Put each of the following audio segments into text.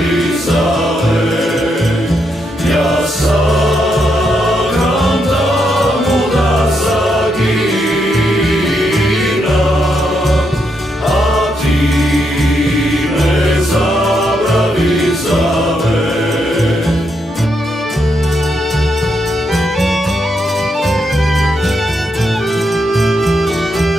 Holy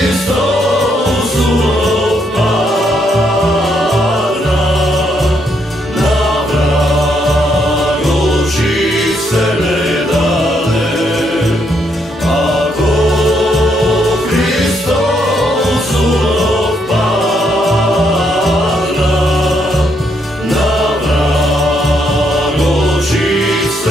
Estou sua.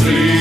sleep.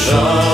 Shine.